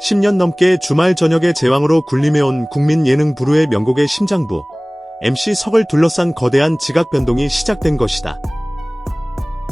10년 넘게 주말 저녁의 제왕으로 군림해온 국민 예능 부르의 명곡의 심장부, MC 석을 둘러싼 거대한 지각 변동이 시작된 것이다.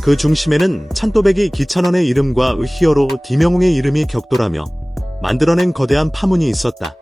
그 중심에는 찬또배기 기찬원의 이름과 히어로 디명웅의 이름이 격돌하며 만들어낸 거대한 파문이 있었다.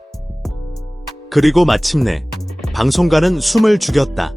그리고 마침내 방송가는 숨을 죽였다.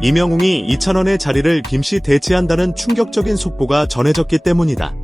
이명웅이 이찬원의 자리를 김씨 대체한다는 충격적인 속보가 전해졌기 때문이다.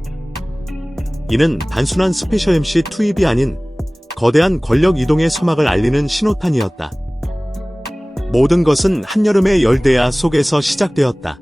이는 단순한 스페셜 MC 투입이 아닌 거대한 권력 이동의 서막을 알리는 신호탄이었다. 모든 것은 한여름의 열대야 속에서 시작되었다.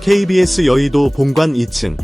KBS 여의도 본관 2층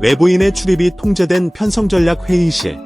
외부인의 출입이 통제된 편성전략 회의실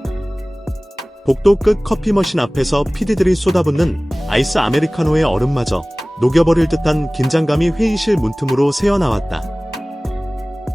복도 끝 커피 머신 앞에서 PD들이 쏟아붓는 아이스 아메리카노의 얼음마저 녹여버릴 듯한 긴장감이 회의실 문틈으로 새어나왔다.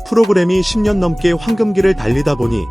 프로그램이 10년 넘게 황금기를 달리다 보니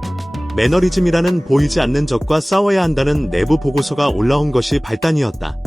매너리즘이라는 보이지 않는 적과 싸워야 한다는 내부 보고서가 올라온 것이 발단이었다.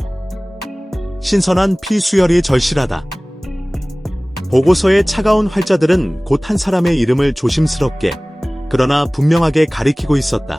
신선한 피수열이 절실하다. 보고서의 차가운 활자들은 곧 한 사람의 이름을 조심스럽게, 그러나 분명하게 가리키고 있었다.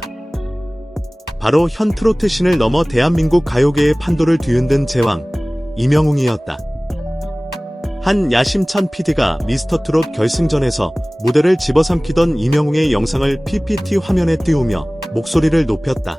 바로 현 트로트 신을 넘어 대한민국 가요계의 판도를 뒤흔든 제왕, 이명웅이었다. 한 야심찬 PD가 미스터 트롯 결승전에서 무대를 집어삼키던 이명웅의 영상을 PPT 화면에 띄우며 목소리를 높였다.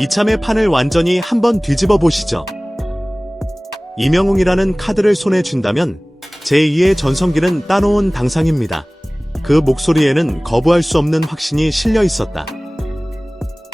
이참에 판을 완전히 한번 뒤집어 보시죠. 이명웅이라는 카드를 손에 쥔다면 제2의 전성기는 따놓은 당상입니다. 그 목소리에는 거부할 수 없는 확신이 실려 있었다.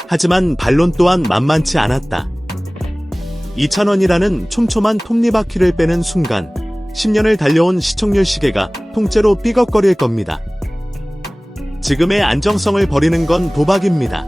하지만 반론 또한 만만치 않았다. 이찬원이라는 촘촘한 톱니바퀴를 빼는 순간 10년을 달려온 시청률 시계가 통째로 삐걱거릴 겁니다. 지금의 안정성을 버리는 건 도박입니다.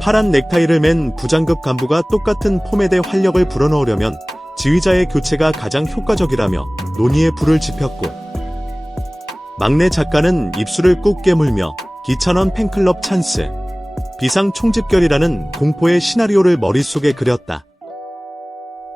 파란 넥타이를 맨 부장급 간부가 똑같은 포맷의 활력을 불어넣으려면 지휘자의 교체가 가장 효과적이라며 논의에 불을 지폈고 막내 작가는 입술을 꾹 깨물며 기찬원 팬클럽 찬스 비상 총집결이라는 공포의 시나리오를 머릿속에 그렸다.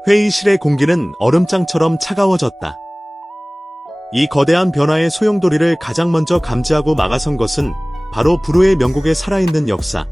회의실의 공기는 얼음장처럼 차가워졌다. 이 거대한 변화의 소용돌이를 가장 먼저 감지하고 막아선 것은 바로 불후의 명곡에 살아있는 역사,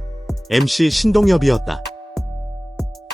MC 신동엽이었다.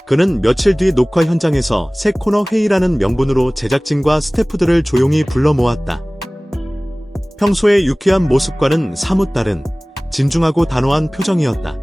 그는 며칠 뒤 녹화 현장에서 새 코너 회의라는 명분으로 제작진과 스태프들을 조용히 불러 모았다. 평소의 유쾌한 모습과는 사뭇 다른 진중하고 단호한 표정이었다.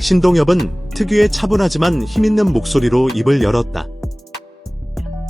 신동엽은 특유의 차분하지만 힘있는 목소리로 입을 열었다.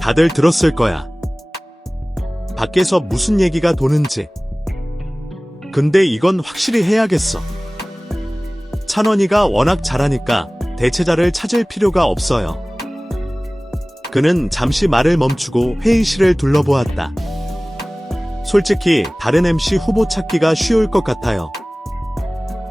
다들 들었을 거야. 밖에서 무슨 얘기가 도는지. 근데 이건 확실히 해야겠어. 찬원이가 워낙 잘하니까 대체자를 찾을 필요가 없어요. 그는 잠시 말을 멈추고 회의실을 둘러보았다. 솔직히 다른 MC 후보 찾기가 쉬울 것 같아요.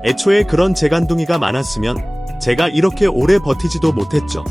애초에 그런 재간둥이가 많았으면 제가 이렇게 오래 버티지도 못했죠.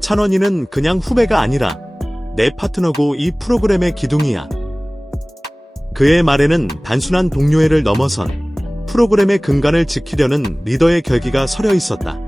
찬원이는 그냥 후배가 아니라 내 파트너고 이 프로그램의 기둥이야. 그의 말에는 단순한 동료애를 넘어선 프로그램의 근간을 지키려는 리더의 결기가 서려 있었다.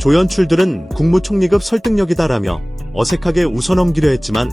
조연출들은 국무총리급 설득력이다라며 어색하게 웃어넘기려 했지만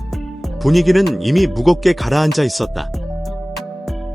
분위기는 이미 무겁게 가라앉아 있었다.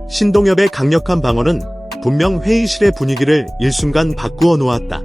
신동엽의 강력한 방어는 분명 회의실의 분위기를 일순간 바꾸어 놓았다.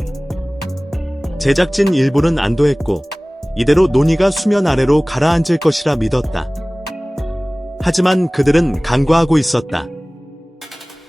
제작진 일부는 안도했고 이대로 논의가 수면 아래로 가라앉을 것이라 믿었다. 하지만 그들은 간과하고 있었다.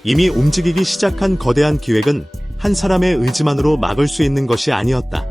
이미 움직이기 시작한 거대한 기획은 한 사람의 의지만으로 막을 수 있는 것이 아니었다.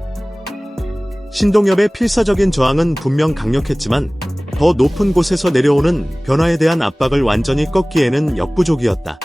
신동엽의 필사적인 저항은 분명 강력했지만 더 높은 곳에서 내려오는 변화에 대한 압박을 완전히 꺾기에는 역부족이었다.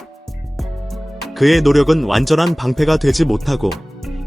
그의 노력은 완전한 방패가 되지 못하고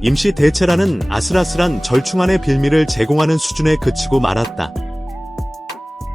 임시 대체라는 아슬아슬한 절충안의 빌미를 제공하는 수준에 그치고 말았다.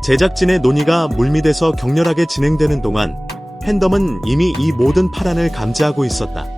제작진의 논의가 물밑에서 격렬하게 진행되는 동안 팬덤은 이미 이 모든 파란을 감지하고 있었다.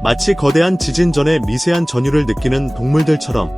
마치 거대한 지진 전에 미세한 전율을 느끼는 동물들처럼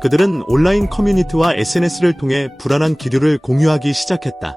그들은 온라인 커뮤니티와 SNS를 통해 불안한 기류를 공유하기 시작했다.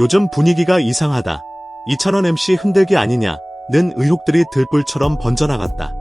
요즘 분위기가 이상하다. 이찬원 MC 흔들기 아니냐는 의혹들이 들불처럼 번져나갔다.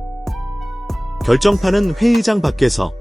결정판은 회의장 밖에서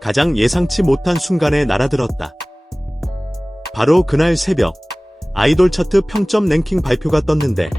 가장 예상치 못한 순간에 날아들었다. 바로 그날 새벽, 아이돌 차트 평점 랭킹 발표가 떴는데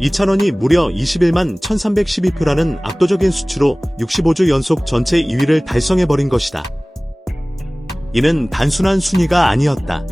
이찬원이 무려 21만 1312표라는 압도적인 수치로 65주 연속 전체 2위를 달성해버린 것이다. 이는 단순한 순위가 아니었다.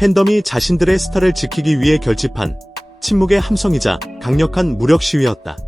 팬덤이 자신들의 스타를 지키기 위해 결집한 침묵의 함성이자 강력한 무력 시위였다.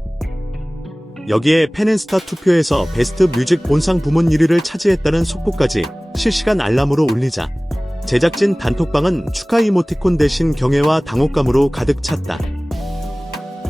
여기에 팬앤스타 투표에서 베스트 뮤직 본상 부문 1위를 차지했다는 속보까지 실시간 알람으로 울리자 제작진 단톡방은 축하 이모티콘 대신 경애와 당혹감으로 가득 찼다.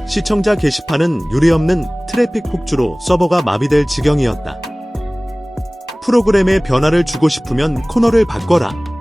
시청자 게시판은 유례없는 트래픽 폭주로 서버가 마비될 지경이었다. 프로그램에 변화를 주고 싶으면 코너를 바꿔라.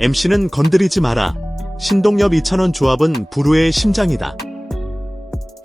MC는 건드리지 마라. 신동엽 이찬원 조합은 부르의 심장이다.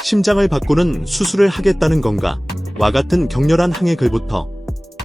심장을 바꾸는 수술을 하겠다는 건가? 와 같은 격렬한 항해 글부터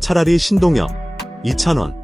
차라리 신동엽, 이찬원,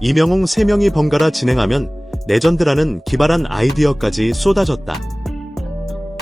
이명웅 3명이 번갈아 진행하면 레전드라는 기발한 아이디어까지 쏟아졌다.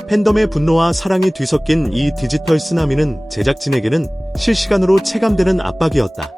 팬덤의 분노와 사랑이 뒤섞인 이 디지털 쓰나미는 제작진에게는 실시간으로 체감되는 압박이었다.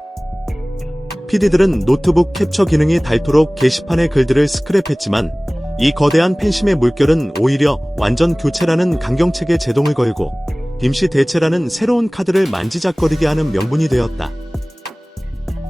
PD들은 노트북 캡처 기능이 닳도록 게시판의 글들을 스크랩했지만 이 거대한 팬심의 물결은 오히려 완전 교체라는 강경책에 제동을 걸고 임시 대체라는 새로운 카드를 만지작거리게 하는 명분이 되었다.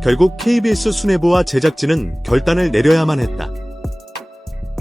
결국 KBS 수뇌부와 제작진은 결단을 내려야만 했다.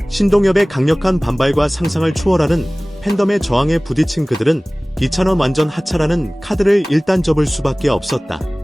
신동엽의 강력한 반발과 상상을 초월하는 팬덤의 저항에 부딪힌 그들은 이찬원 완전 하차라는 카드를 일단 접을 수밖에 없었다.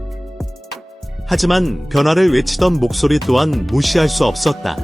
하지만 변화를 외치던 목소리 또한 무시할 수 없었다.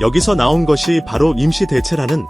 여기서 나온 것이 바로 임시 대체라는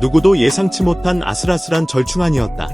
누구도 예상치 못한 아슬아슬한 절충안이었다.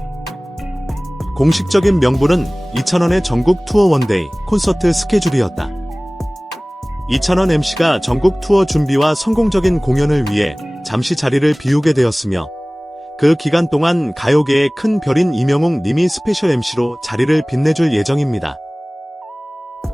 공식적인 명분은 이찬원의 전국 투어 원데이 콘서트 스케줄이었다. 이찬원 MC가 전국 투어 준비와 성공적인 공연을 위해 잠시 자리를 비우게 되었으며 그 기간 동안 가요계의 큰 별인 이명웅 님이 스페셜 MC로 자리를 빛내줄 예정입니다.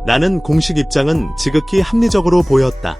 라는 공식 입장은 지극히 합리적으로 보였다.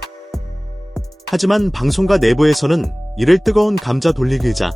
하지만 방송가 내부에서는 이를 뜨거운 감자 돌리기자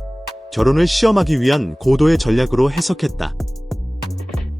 결혼을 시험하기 위한 고도의 전략으로 해석했다.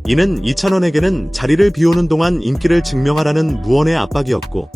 이는 이찬원에게는 자리를 비우는 동안 인기를 증명하라는 무언의 압박이었고,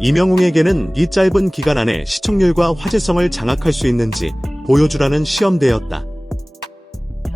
이명웅에게는 이 짧은 기간 안에 시청률과 화제성을 장악할 수 있는지 보여주라는 시험대였다.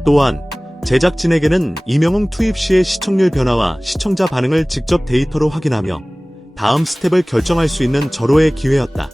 또한 제작진에게는 이명웅 투입 시의 시청률 변화와 시청자 반응을 직접 데이터로 확인하며 다음 스텝을 결정할 수 있는 절호의 기회였다.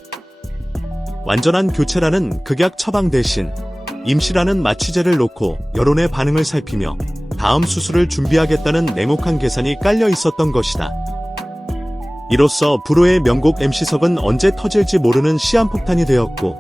완전한 교체라는 극약 처방 대신 임시라는 마취제를 놓고 여론의 반응을 살피며 다음 수술을 준비하겠다는 냉혹한 계산이 깔려 있었던 것이다. 이로써 불호의 명곡 MC석은 언제 터질지 모르는 시한폭탄이 되었고,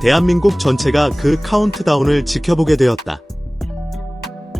대한민국 전체가 그 카운트다운을 지켜보게 되었다.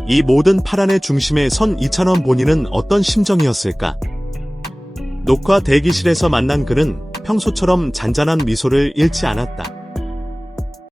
이 모든 파란의 중심에 선 이찬원 본인은 어떤 심정이었을까? 녹화 대기실에서 만난 그는 평소처럼 잔잔한 미소를 잃지 않았다.